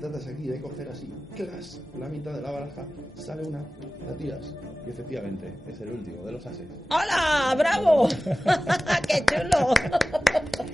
tratas aquí de coger así, clas, la mitad de la baraja, sale una, la tiras y efectivamente es el último de los ases. ¡Hola! ¡Bravo! ¡Qué chulo!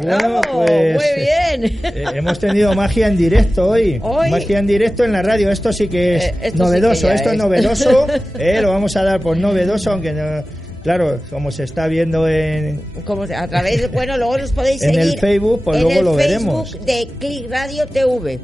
Bueno, ¡Bravo! pues, Muy bien. Eh, hemos tenido magia en directo hoy. Hoy. Magia en directo en la radio. Esto sí que es Eh, esto sí novedoso. que esto es es. novedoso. eh, lo vamos a dar por novedoso, aunque no. Claro, como se está viendo en. Como se- a través, bueno, luego nos podéis En seguir el Facebook, pues en luego el lo Facebook veremos. de Click Radio TV.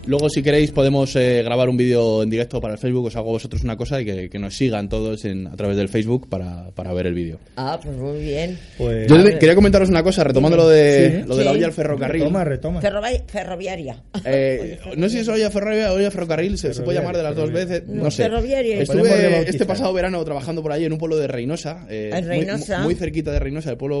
Luego, si queréis, podemos eh, grabar un vídeo en directo para el Facebook. Os hago a vosotros una cosa y que, que nos sigan todos en, a través del Facebook para, para ver el vídeo. Ah, pues muy bien. Pues, Yo le- quería comentaros una cosa, retomando lo de, Sí. lo de la olla al ferrocarril. retoma, retoma. Ferrovi- ferroviaria. Eh, no sé si es olla ferroviaria o olla ferrocarril, se, se puede Ferroviaria, llamar de las dos veces, No, no sé. ferroviaria. Estuve este pasado verano trabajando por ahí en un pueblo de Reynosa, eh, En muy- Reynosa. Muy, cerquita de Reynosa, el pueblo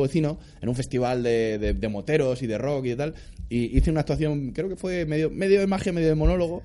vecino, en un festival de, de- de moteros y de rock y de tal. Y hice una actuación, creo que fue medio, medio de magia, medio de monólogo.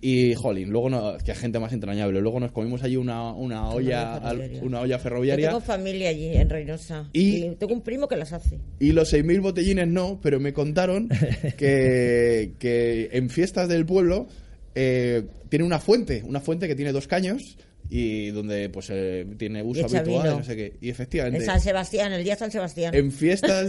Y, jolín, luego no, qué gente más entrañable. Luego nos comimos allí una, una olla al- una olla Yo ferroviaria. tengo familia allí en Reynosa. Y- Y, tengo un primo que las hace. Y los 6.000 botellines no, pero me contaron que, que en fiestas del pueblo eh, tiene una fuente, una fuente que tiene dos caños y donde pues eh, tiene uso habitual, no sé qué. Y En efectivamente, San Sebastián, el día San Sebastián. en fiestas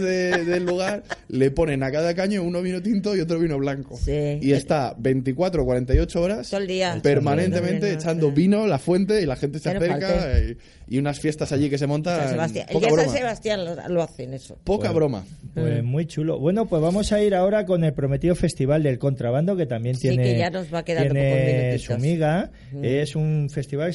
de- del lugar le ponen a cada caño uno vino tinto y otro vino blanco. Sí. Y está 24 o 48 horas Todo el día. permanentemente Echando echando vino, vino la fuente y la gente se acerca y, y unas fiestas allí que se montan. San Sebastián. El Poca día broma. San Sebastián lo, lo hacen eso. Poca broma. Pues muy chulo. Bueno, pues vamos a ir ahora con el prometido Festival del Contrabando, que también Sí, tiene, que ya nos va tiene su miga. Es un festival que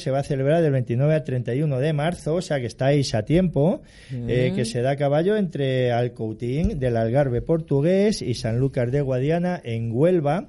se va a celebrar del 29 al 31 de marzo, o sea que estáis a tiempo, eh, que se da a caballo entre Alcoutín, del Algarve portugués, y Sanlúcar de Guadiana, en Huelva,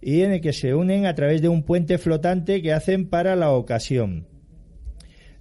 y en el que se unen a través de un puente flotante que hacen para la ocasión.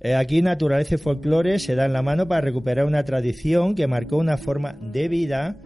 Eh, Aquí naturaleza y folclore se dan la mano para recuperar una tradición que marcó una forma de vida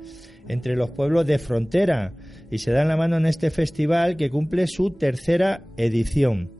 entre los pueblos de frontera y se dan la mano en este festival que cumple su tercera edición.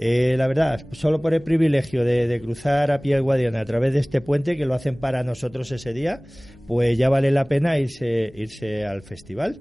Eh, la verdad, solo por el privilegio de, cruzar a pie el Guadiana a través de este puente que lo hacen para nosotros ese día, pues ya vale la pena irse, irse al festival.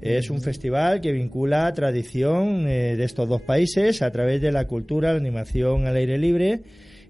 Es un festival que vincula tradición eh, de estos dos países a través de la cultura, la animación al aire libre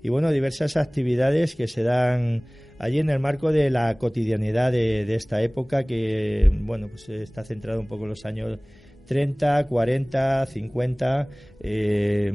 y bueno, diversas actividades que se dan allí en el marco de la cotidianidad de, de esta época que bueno, pues está centrado un poco en los años 30, 40, 50, eh,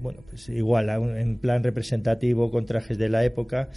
bueno, pues igual en plan representativo con trajes de la época.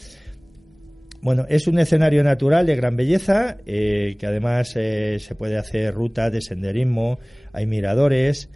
Bueno, es un escenario natural de gran belleza, eh, que además eh, se puede hacer rutas de senderismo, hay miradores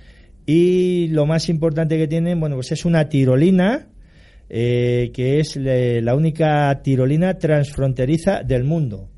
y lo más importante que tienen, bueno, pues es una tirolina, eh, que es la única tirolina transfronteriza del mundo.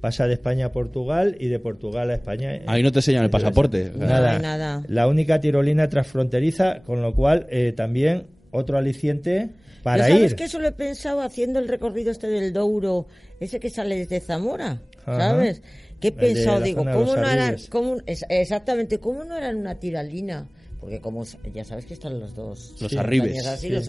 Pasa de España a Portugal y de Portugal a España. Ahí no te enseñan el pasaporte. Nada, nada. La única tirolina transfronteriza, con lo cual eh, también otro aliciente para ¿No ¿Sabes ir. que eso lo he pensado haciendo el recorrido este del Douro, ese que sale desde Zamora? Ajá. ¿Sabes? Que he pensado, digo, ¿cómo no eran, Arribes. cómo, exactamente, cómo no eran una tiralina? Porque como ya sabes que están los dos. Los Sí, arribes. montañas Así, Sí, los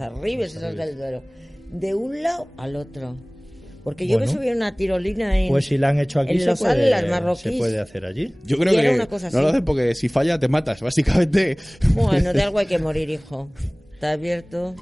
arribes, los esos del Duero. De un lado al otro. Porque yo Bueno. me subí a una tirolina en. Pues si la han hecho aquí, en se los puede, Atlas marroquíes. se puede hacer allí. Yo creo Y era que una cosa no lo hacen porque si falla te matas, básicamente. Bueno, de algo hay que morir, hijo. Está abierto.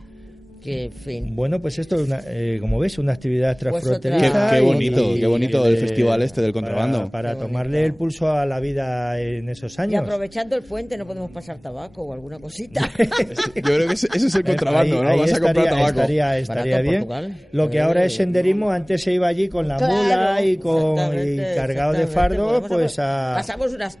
Que, en fin. Bueno, pues esto es, una, eh, como ves, una actividad Pues transfronteriza. otra- Qué- qué y- bonito, y- qué bonito y el de- festival este del contrabando. Para, para tomarle el pulso a la vida en esos Y años. aprovechando el puente, no podemos pasar tabaco o alguna cosita. Yo creo que ese, ese es el contrabando, Ahí- ¿no? ahí Vas a comprar estaría- tabaco. Estaría, estaría bien. Portugal. Lo que Eh, ahora es senderismo, antes se iba allí con la Claro, mula y, con, y cargado de fardo, pues hacer- a... Pasamos unas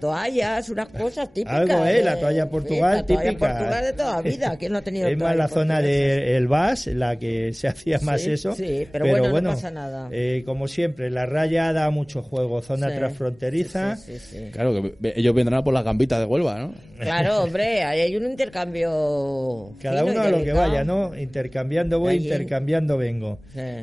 toallas, unas cosas típicas. Algo, ¿eh? de- La toalla Portugal la toalla típica. Portugal de toda la vida. ¿Quién no ha tenido Es más la zona del La que se hacía más Sí, eso. sí, pero bueno, no pasa nada. eh, como siempre, la raya da mucho juego. Zona Sí, transfronteriza. sí, sí, sí. Claro, que ellos vendrán por las gambitas de Huelva, ¿no? Claro, hombre, ahí hay un intercambio. Cada uno a lo que vaya, ¿no? Intercambiando voy, Allí. intercambiando vengo. Sí.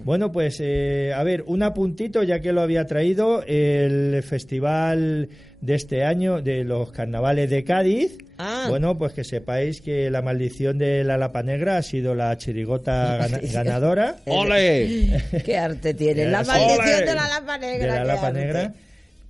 Bueno, pues eh, a ver, un apuntito ya que lo había traído, el festival de este año de los carnavales de Cádiz. Ah. Bueno, pues que sepáis que la maldición de la Lapa Negra ha sido la chirigota gana- ganadora. ¡Ole! Qué arte tiene. La maldición ¡Ole! de la lapa negra. de la qué Lapa arte. Negra.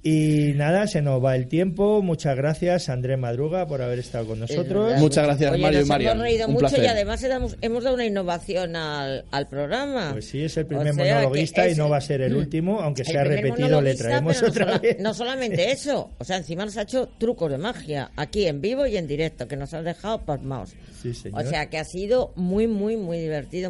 Y nada, se nos va el tiempo. Muchas gracias, Andrés Madruga, por haber estado con nosotros. verdad. Muchas gracias, Oye, Mario y nos Marian. Hemos reído Un mucho placer. y además hemos, hemos dado una innovación al, al programa. Pues sí, es el O primer sea, monologuista y no va a ser el último, aunque el sea primer repetido, le traemos no otra sola- vez. No solamente eso, o sea, encima nos ha hecho trucos de magia, aquí en vivo y en directo, que nos has dejado pasmados. Sí, señor. O sea, que ha sido muy, muy, muy divertido.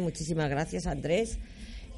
Muchísimas gracias, Andrés.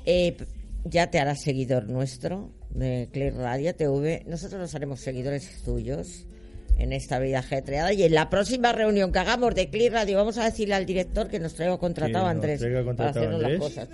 Eh, ya te harás seguidor nuestro de Click Radio TV. Nosotros nos haremos seguidores tuyos en esta vida ajetreada y en la próxima reunión que hagamos de Click Radio vamos a decirle al director que nos traiga contratado nos Andrés para contratado las Andrés. cosas.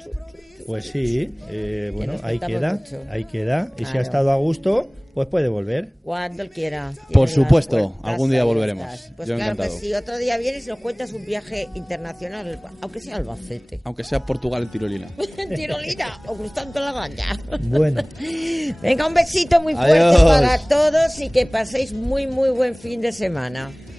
Pues sí, eh, bueno, ahí queda, mucho. ahí queda. Y si ha estado a gusto, pues puede volver. Cuando él quiera. Por supuesto, algún día volveremos. Pues Yo claro encantado. que sí, otro día vienes y nos cuentas un viaje internacional, aunque sea Albacete. Aunque sea Portugal en tirolina. En Tirolina o cruzando la araña. Bueno, Venga, un besito muy fuerte Adiós. para todos y que paséis muy, muy buen fin de semana.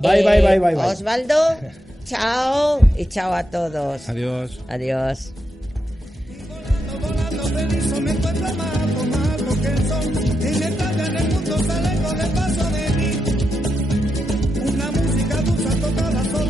Bye, bye, bye, bye, bye. Osvaldo, chao y chao a todos. Adiós. Adiós. Ya en el mundo sale con el paso de mí una música dulce tocada solo